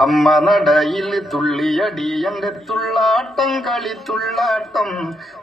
അമ്മ നടയിൽ തുള്ളിയടി എന്റെ തുള്ളാട്ടം കളി തുള്ളാട്ടം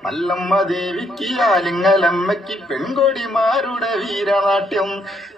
മല്ലമ്മ ദേവിക്ക് ആലിങ്ങലമ്മയ്ക്ക് പെൺകൊടിമാരുടെ വീരനാട്യം.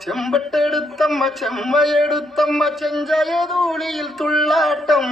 ചെമ്പട്ടെടുത്തമ്മ ചെമ്മയെടുത്തമ്മ ചെഞ്ചയതൂളിയിൽ തുള്ളാട്ടം.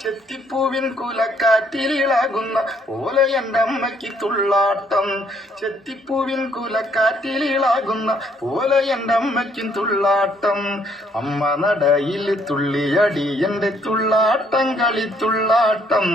ചെത്തിപ്പൂവിൻ കുലക്കാറ്റിലിളകുന്ന പോലെ എന്റെ അമ്മയ്ക്ക് തുള്ളാട്ടം. ചെത്തിപ്പൂവിൻ കുലക്കാറ്റിലിളകുന്ന പോലെ എന്റെ അമ്മയ്ക്കും തുള്ളാട്ടം. അമ്മ നടയിൽ തുള്ളിയടി എന്റെ തുള്ളാട്ടം കളിത്തുള്ളാട്ടം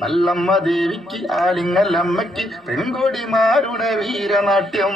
മല്ലമ്മ ദേവിക്ക് ആലിങ്ങലമ്മയ്ക്ക് പെൺകൊടിമാരുടെ വീരനാട്യം.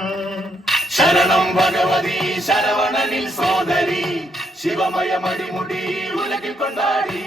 ശരണം ഭഗവതി ശരവണനിൽ സോദരി ശിവമയ മടിമുടി ഉലകിൽ കൊണ്ടാടി.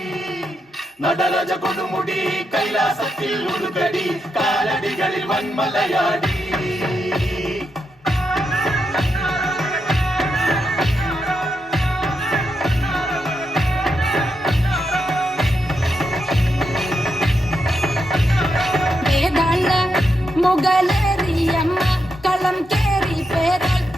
നടരജ കൊടുമുടി കൈലാസത്തിൽ ഉടുകടി കാലടികളിൽ വന്മലയാടി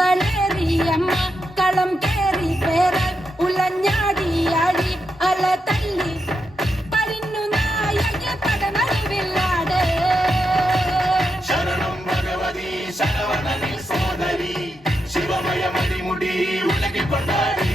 മുഗലേറിയമ്മ കളം കേറി പേരാൽ ഉലഞ്ഞാടിയാടി അല തല്ലി. പരിഞ്ഞു നായകി പടനടുവില്ലാട് ശരണം ഭഗവതി ശരവണനിൽ ശിവമയ മടിമുടി ഉലകിൽ കൊണ്ടാടി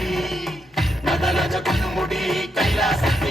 നടരജ കൊടുമുടി കൈലാസത്തിൽ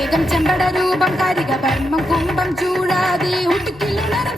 വേഗം ചെമ്പട രൂപം കരിക പരമം കുംഭം ചൂടാതി ഉടുക്കിലുണരും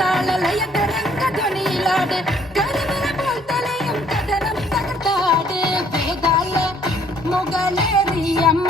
താളലയതരംഗ ലയതരംഗധ്വനിയിലാട് കരിനിറ പോൽ തലയും കഥനം തകർത്താട് വേഗാല മുഗലേറിയമ്മ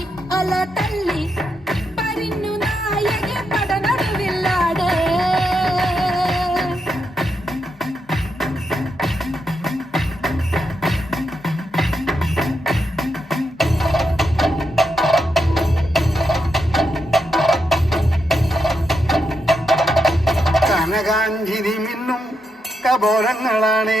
കബോലങ്ങളാണേ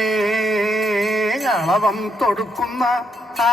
അളവം തൊടുക്കുന്ന ആ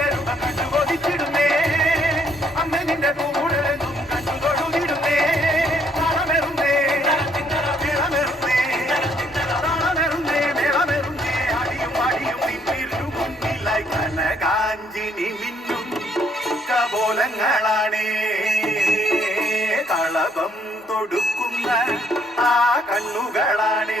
ആ കണ്ണുകളാണേ